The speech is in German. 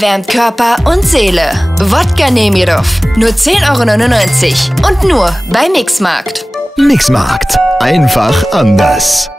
wärmt Körper und Seele. Wodka Nemirov. Nur 10,99 Euro. Und nur bei Mixmarkt. Mixmarkt. Einfach anders.